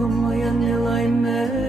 come on your